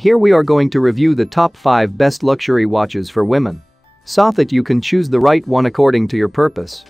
Here we are going to review the top 5 best luxury watches for women. So that you can choose the right one according to your purpose.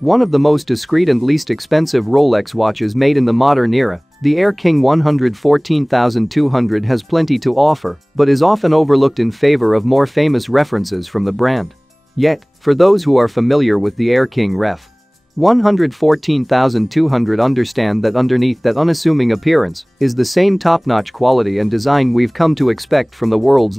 One of the most discreet and least expensive Rolex watches made in the modern era, the Air King 114200 has plenty to offer, but is often overlooked in favor of more famous references from the brand. Yet, for those who are familiar with the Air King Ref. 114,200 understand that underneath that unassuming appearance is the same top-notch quality and design we've come to expect from the world's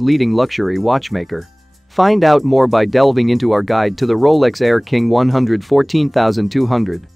leading luxury watchmaker. Find out more by delving into our guide to the Rolex Air King 114200.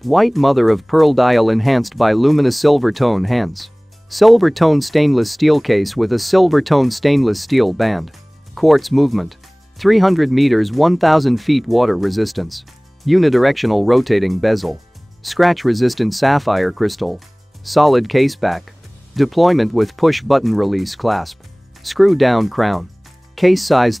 White mother of pearl dial enhanced by luminous silver tone hands. Silver tone stainless steel case with a silver tone stainless steel band. Quartz movement. 300 meters 1000 feet water resistance. Unidirectional rotating bezel. Scratch resistant sapphire crystal. Solid case back. Deployment with push button release clasp. Screw down crown. Case size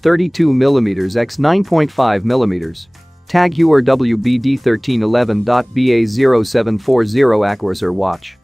32mm x 9.5mm. Tag Heuer WBD1311.BA0740 Aquaracer watch.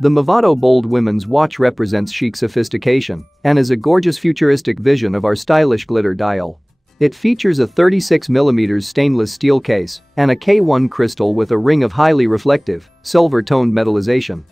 The Movado Bold Women's Watch represents chic sophistication and is a gorgeous futuristic vision of our stylish glitter dial. It features a 36mm stainless steel case and a K1 crystal with a ring of highly reflective, silver-toned metallization.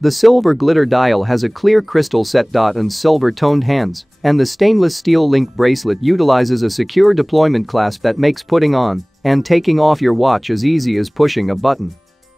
The silver glitter dial has a clear crystal set dot and silver-toned hands, and the stainless steel link bracelet utilizes a secure deployment clasp that makes putting on and taking off your watch as easy as pushing a button.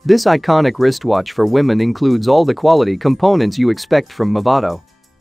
This iconic wristwatch for women includes all the quality components you expect from Movado.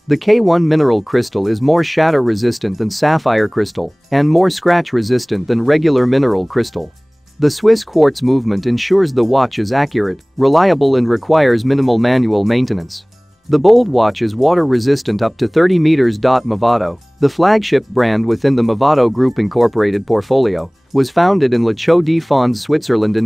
The K1 mineral crystal is more shatter resistant than sapphire crystal and more scratch resistant than regular mineral crystal. The Swiss quartz movement ensures the watch is accurate, reliable and requires minimal manual maintenance. The Bold watch is water resistant up to 30 meters. Movado, the flagship brand within the Movado Group Incorporated portfolio, was founded in La Chaux-de-Fonds, Switzerland in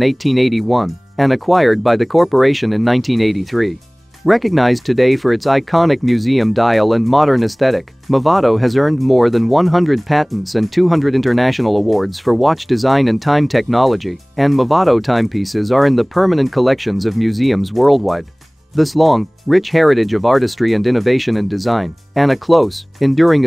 1881 and acquired by the corporation in 1983. Recognized today for its iconic museum dial and modern aesthetic, Movado has earned more than 100 patents and 200 international awards for watch design and time technology, and Movado timepieces are in the permanent collections of museums worldwide. This long, rich heritage of artistry and innovation in design, and a close, enduring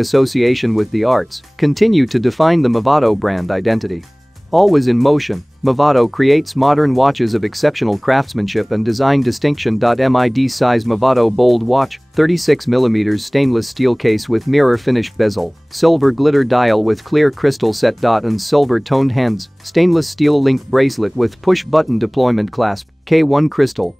association with the arts, continue to define the Movado brand identity. Always in motion, Movado creates modern watches of exceptional craftsmanship and design distinction. Mid size Movado Bold watch, 36mm stainless steel case with mirror finished bezel, silver glitter dial with clear crystal set. And silver toned hands, stainless steel link bracelet with push button deployment clasp, K1 crystal,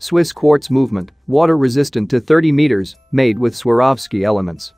Swiss quartz movement, water resistant to 30 meters, made with Swarovski elements.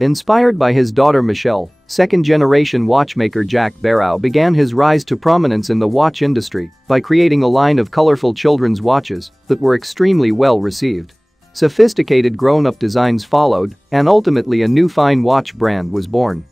Inspired by his daughter Michele, second-generation watchmaker Jack Barrow began his rise to prominence in the watch industry by creating a line of colorful children's watches that were extremely well received. Sophisticated grown-up designs followed, and ultimately a new fine watch brand was born.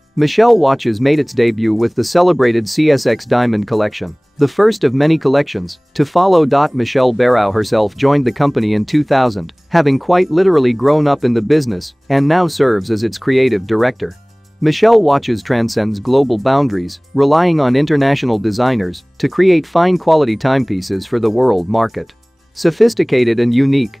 Michele Watches made its debut with the celebrated CSX Diamond Collection, the first of many collections to follow. Michele Barrow herself joined the company in 2000, having quite literally grown up in the business and now serves as its creative director. Michele Watches transcends global boundaries, relying on international designers to create fine quality timepieces for the world market. Sophisticated and unique,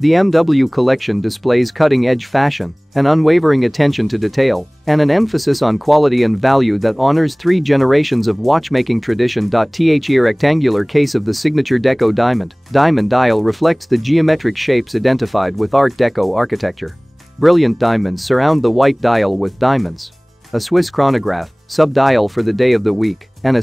the MW collection displays cutting-edge fashion, an unwavering attention to detail, and an emphasis on quality and value that honors three generations of watchmaking tradition. The rectangular case of the signature Deco diamond, diamond dial reflects the geometric shapes identified with Art Deco architecture. Brilliant diamonds surround the white dial with diamonds. A Swiss chronograph, sub-dial for the day of the week, and a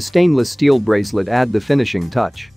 stainless steel bracelet add the finishing touch.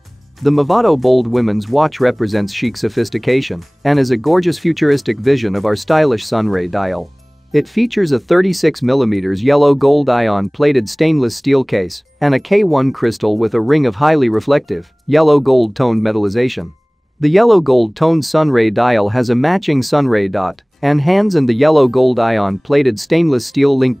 The Movado Bold women's watch represents chic sophistication and is a gorgeous futuristic vision of our stylish Sunray dial. It features a 36mm yellow gold ion plated stainless steel case and a K1 crystal with a ring of highly reflective, yellow gold toned metallization. The yellow gold toned Sunray dial has a matching Sunray dot and hands and the yellow gold ion plated stainless steel link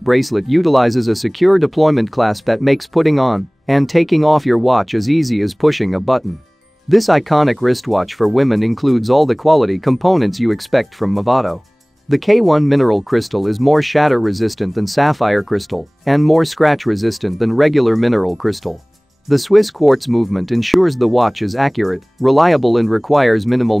bracelet utilizes a secure deployment clasp that makes putting on and taking off your watch as easy as pushing a button. This iconic wristwatch for women includes all the quality components you expect from Movado. The K1 mineral crystal is more shatter resistant than sapphire crystal and more scratch resistant than regular mineral crystal. The Swiss quartz movement ensures the watch is accurate, reliable and requires minimal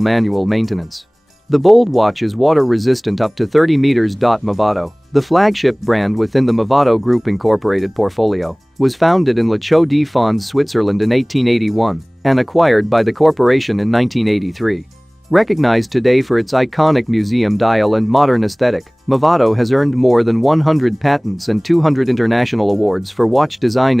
manual maintenance. The Bold watch is water resistant up to 30 meters. Movado, the flagship brand within the Movado Group Incorporated portfolio, was founded in Le Chaux de Fonds, Switzerland in 1881 and acquired by the corporation in 1983. Recognized today for its iconic museum dial and modern aesthetic, Movado has earned more than 100 patents and 200 international awards for watch design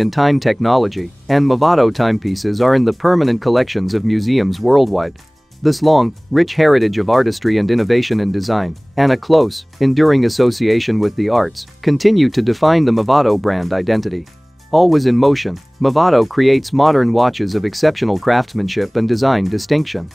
and time technology, and Movado timepieces are in the permanent collections of museums worldwide. This long, rich heritage of artistry and innovation in design, and a close, enduring association with the arts, continue to define the Movado brand identity. Always in motion, Movado creates modern watches of exceptional craftsmanship and design distinction.